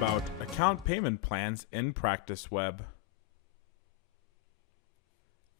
about account payment plans in PracticeWeb.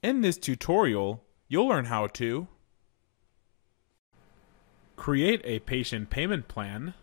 In this tutorial, you'll learn how to create a patient payment plan,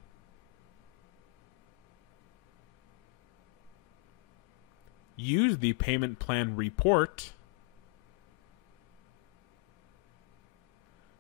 use the payment plan report,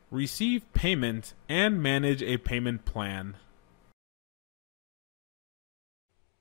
receive payment, and manage a payment plan.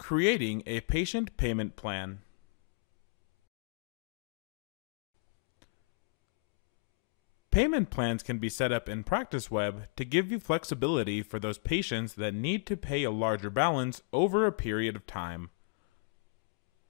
Creating a patient payment plan. Payment plans can be set up in PracticeWeb to give you flexibility for those patients that need to pay a larger balance over a period of time.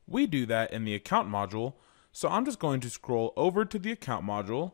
We do that in the account module, so I'm just going to scroll over to the account module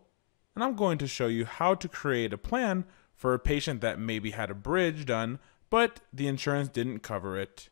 and I'm going to show you how to create a plan for a patient that maybe had a bridge done, but the insurance didn't cover it.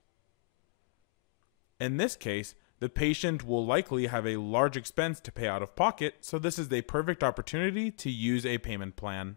In this case, the patient will likely have a large expense to pay out of pocket, so this is a perfect opportunity to use a payment plan.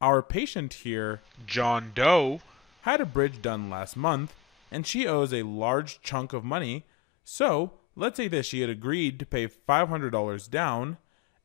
Our patient here, John Doe, had a bridge done last month, and she owes a large chunk of money, so let's say that she had agreed to pay $500 down,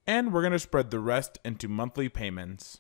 and we're going to spread the rest into monthly payments.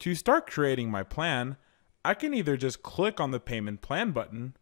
To start creating my plan, I can either just click on the payment plan button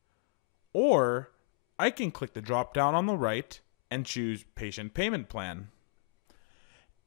or I can click the drop down on the right and choose patient payment plan.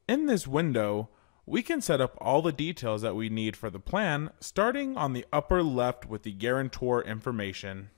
In this window, we can set up all the details that we need for the plan starting on the upper left with the guarantor information.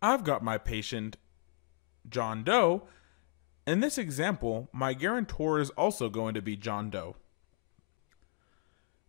I've got my patient John Doe. In this example, my guarantor is also going to be John Doe.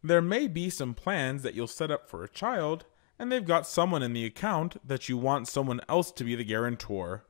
There may be some plans that you'll set up for a child, and they've got someone in the account that you want someone else to be the guarantor.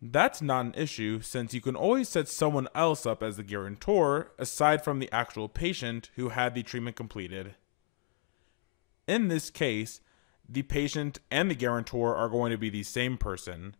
That's not an issue since you can always set someone else up as the guarantor aside from the actual patient who had the treatment completed. In this case, the patient and the guarantor are going to be the same person.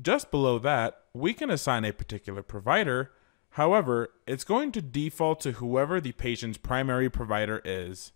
Just below that, we can assign a particular provider However, it's going to default to whoever the patient's primary provider is.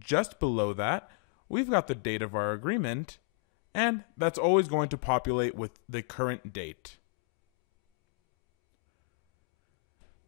Just below that, we've got the date of our agreement, and that's always going to populate with the current date.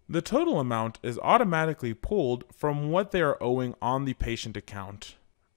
The total amount is automatically pulled from what they are owing on the patient account.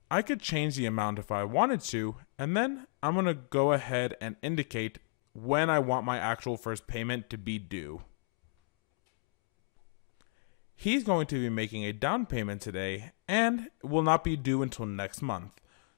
I could change the amount if I wanted to, and then I'm going to go ahead and indicate when I want my actual first payment to be due. He's going to be making a down payment today and will not be due until next month.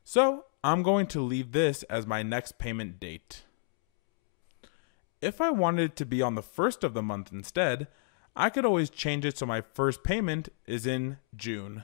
So I'm going to leave this as my next payment date. If I wanted it to be on the first of the month instead, I could always change it so my first payment is in June.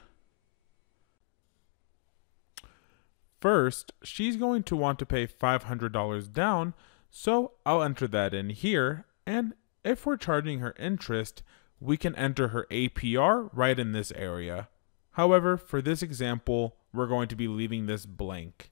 First, she's going to want to pay $500 down so I'll enter that in here, and if we're charging her interest, we can enter her APR right in this area. However, for this example, we're going to be leaving this blank.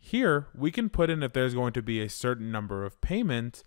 Here, we can put in if there's going to be a certain number of payments.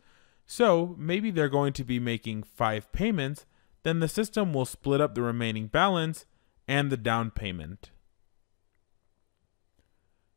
So maybe they're going to be making five payments, then the system will split up the remaining balance and the down payment.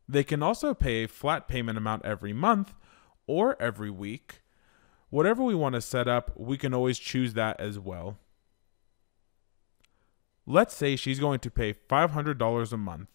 They can also pay a flat payment amount every month or every week. Whatever we want to set up, we can always choose that as well. Let's say she's going to pay $500 a month.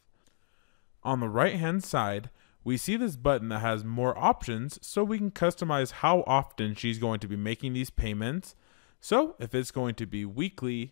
On the right hand side, we see this button that has more options so we can customize how often she's going to be making these payments. So if it's going to be weekly,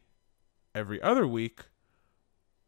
every other week,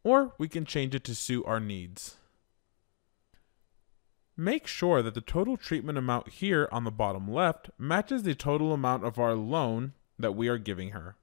or we can change it to suit our needs. Make sure that the total treatment amount here on the bottom left matches the total amount of our loan that we are giving her.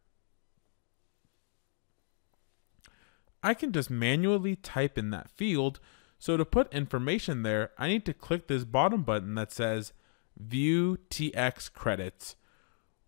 I can just manually type in that field, so to put information there, I need to click this bottom button that says View TX Credits,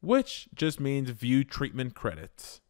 which just means View Treatment Credits.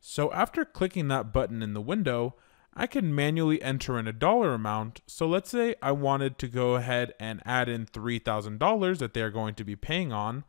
So after clicking that button in the window, I can manually enter in a dollar amount. So let's say I wanted to go ahead and add in $3,000 that they're going to be paying on.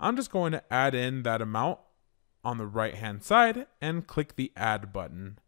I'm just going to add in that amount on the right hand side and click the add button.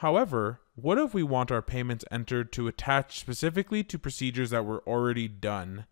However, what if we want our payments entered to attach specifically to procedures that were already done?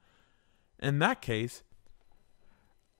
In that case,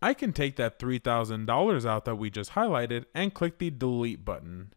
I can take that $3,000 out that we just highlighted and click the delete button.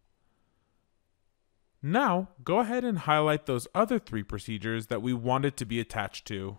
Now, go ahead and highlight those other three procedures that we wanted to be attached to.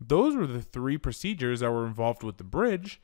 Those were the three procedures that were involved with the bridge,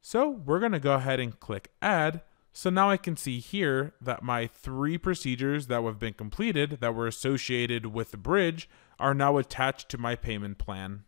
so we're going to go ahead and click add so now I can see here that my three procedures that have been completed that were associated with the bridge are now attached to my payment plan.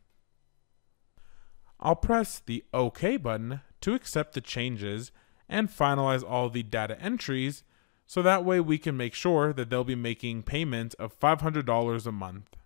I'll press the OK button to accept the changes and finalize all the data entries so that way we can make sure that they'll be making payments of $500 a month.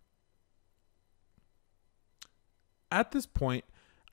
At this point,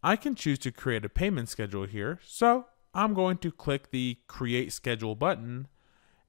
I can choose to create a payment schedule here, so I'm going to click the create schedule button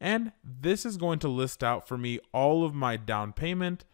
and this is going to list out for me all of my down payment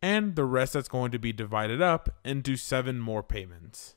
and the rest that's going to be divided up into seven more payments.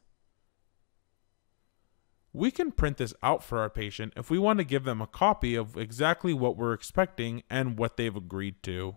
We can print this out for our patient if we want to give them a copy of exactly what we're expecting and what they've agreed to.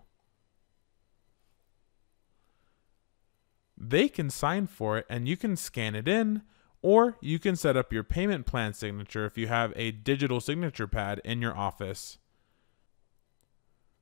They can sign for it and you can scan it in or you can set up your payment plan signature if you have a digital signature pad in your office.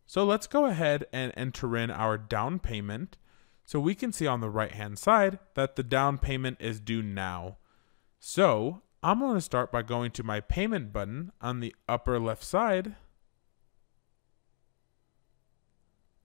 So let's go ahead and enter in our down payment. So we can see on the right hand side that the down payment is due now. So I'm going to start by going to my payment button on the upper left side.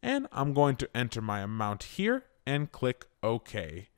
And I'm going to enter my amount here and click OK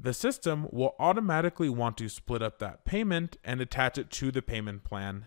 the system will automatically want to split up that payment and attach it to the payment plan.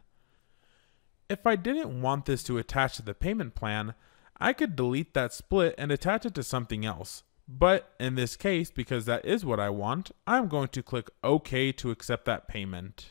If I didn't want this to attach to the payment plan, I could delete that split and attach it to something else. But in this case, because that is what I want, I'm going to click OK to accept that payment.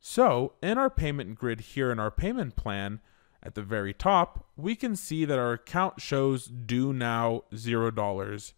So, in our payment grid here in our payment plan, at the very top, we can see that our account shows due now $0.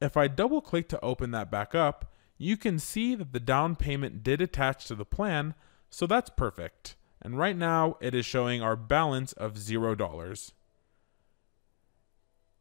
If I double click to open that back up, you can see that the down payment did attach to the plan, so that's perfect. And right now it is showing our balance of $0.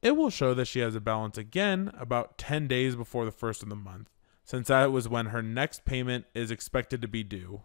It will show that she has a balance again about 10 days before the first of the month, since that was when her next payment is expected to be due.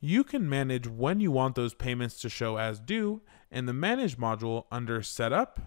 You can manage when you want those payments to show as due in the Manage module under Setup,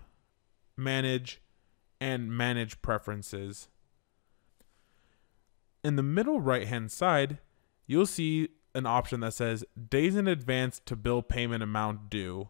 Manage, and manage preferences. In the middle right hand side, you'll see an option that says days in advance to bill payment amount due.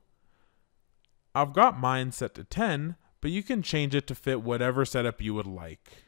I've got mine set to 10, but you can change it to fit whatever setup you would like.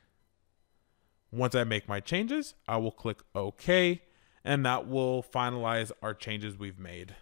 Once I make my changes, I will click OK, and that will finalize our changes we've made.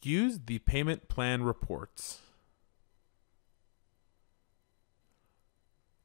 Use the payment plan reports.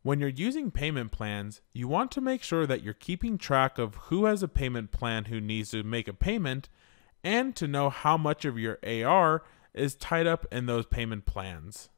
When you're using payment plans, you want to make sure that you're keeping track of who has a payment plan who needs to make a payment and to know how much of your AR is tied up in those payment plans.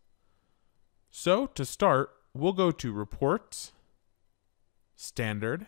So, to start, we'll go to Reports, Standard,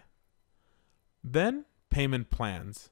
then Payment Plans.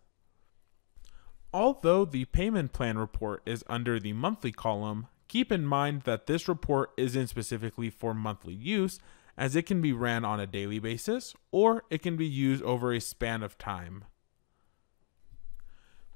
Although the payment plan report is under the monthly column, keep in mind that this report isn't specifically for monthly use as it can be ran on a daily basis or it can be used over a span of time.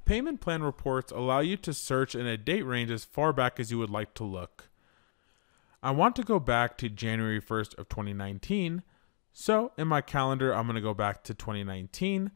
Payment plan reports allow you to search in a date range as far back as you would like to look. I want to go back to January 1st of 2019, so in my calendar I'm going to go back to 2019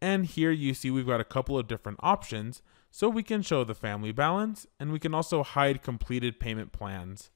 and here you see we've got a couple of different options so we can show the family balance and we can also hide completed payment plans.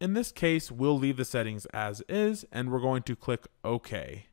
In this case, we'll leave the settings as is and we're going to click OK.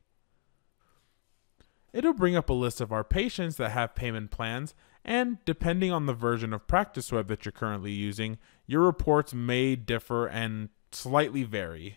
It'll bring up a list of our patients that have payment plans and depending on the version of PracticeWeb that you're currently using, your reports may differ and slightly vary.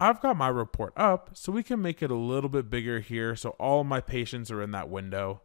I've got my report up so we can make it a little bit bigger here so all my patients are in that window.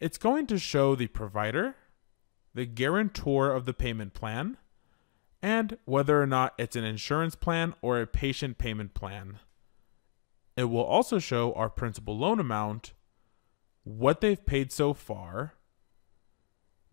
It's going to show the provider, the guarantor of the payment plan, and whether or not it's an insurance plan or a patient payment plan. It will also show our principal loan amount, what they've paid so far,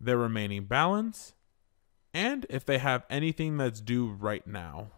their remaining balance, and if they have anything that's due right now.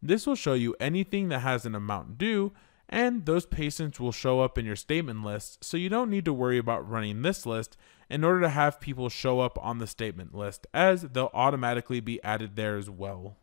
This will show you anything that has an amount due, and those patients will show up in your statement list, so you don't need to worry about running this list in order to have people show up on the statement list, as they'll automatically be added there as well.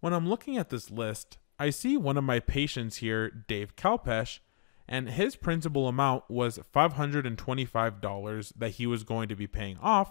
When I'm looking at this list, I see one of my patients here, Dave Kalpesh, and his principal amount was $525 that he was going to be paying off.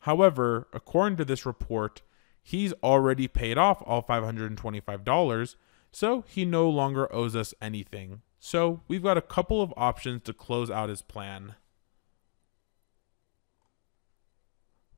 However, according to this report, he's already paid off all $525, so he no longer owes us anything. So we've got a couple of options to close out his plan.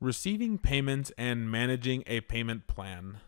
Receiving payments and managing a payment plan.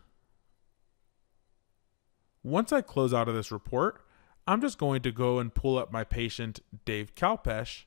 Once I close out of this report, I'm just going to go and pull up my patient, Dave Kalpesh,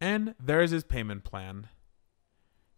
and there's his payment plan.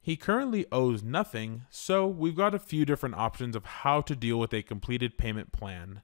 He currently owes nothing, so we've got a few different options of how to deal with a completed payment plan.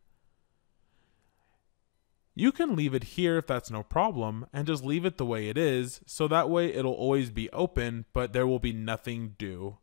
You can leave it here if that's no problem, and just leave it the way it is, so that way it'll always be open, but there will be nothing due.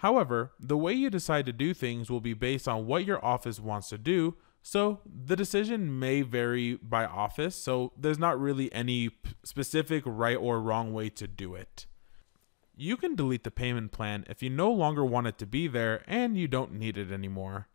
However, the way you decide to do things will be based on what your office wants to do, so the decision may vary by office, so there's not really any specific right or wrong way to do it. You can delete the payment plan if you no longer want it to be there and you don't need it anymore.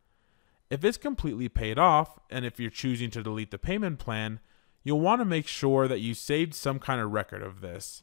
If it's completely paid off, and if you're choosing to delete the payment plan, you'll want to make sure that you saved some kind of record of this.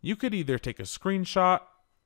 You could either take a screenshot,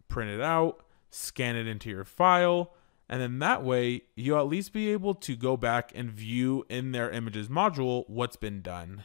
print it out, scan it into your file, and then that way you'll at least be able to go back and view in their images module what's been done.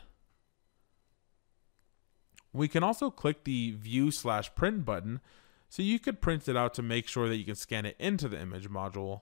We can also click the view slash print button so you could print it out to make sure that you can scan it into the image module.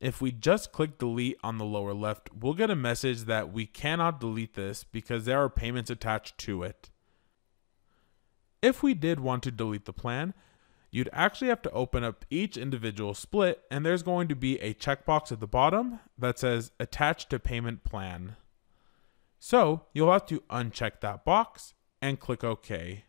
If we just click delete on the lower left, we'll get a message that we cannot delete this because there are payments attached to it. If we did want to delete the plan, you'd actually have to open up each individual split and there's going to be a checkbox at the bottom that says attach to payment plan. So you'll have to uncheck that box and click OK.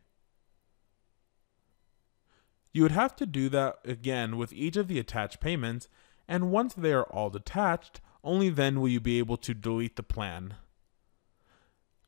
You would have to do that again with each of the attached payments and once they are all detached, only then will you be able to delete the plan.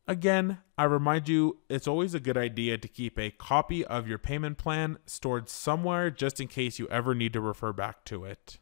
Again, I remind you it's always a good idea to keep a copy of your payment plan stored somewhere just in case you ever need to refer back to it.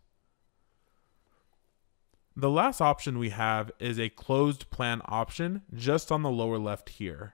The last option we have is a closed plan option just on the lower left here.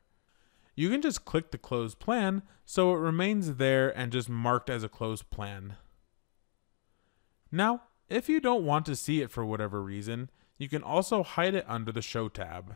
You can just click the closed plan so it remains there and just marked as a closed plan. Now, if you don't want to see it for whatever reason, you can also hide it under the Show tab.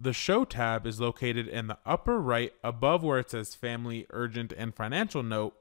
The Show tab is located in the upper right above where it says Family, Urgent, and Financial Note.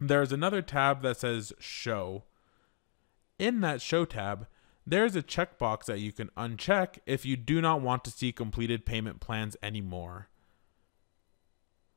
There's another tab that says Show. In that Show tab, there's a checkbox that you can uncheck if you do not want to see completed payment plans anymore.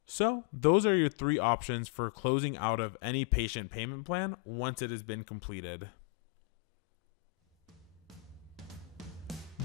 So, those are your three options for closing out of any patient payment plan once it has been completed.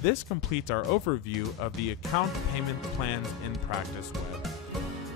This completes our overview of the account payment plans in Practice Web.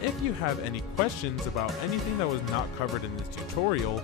If you have any questions about anything that was not covered in this tutorial,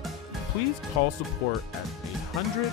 please call support at 800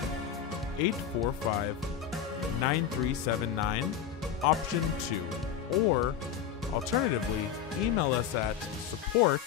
845 9379, option 2, or alternatively, email us at support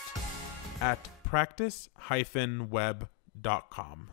at practice-web.com.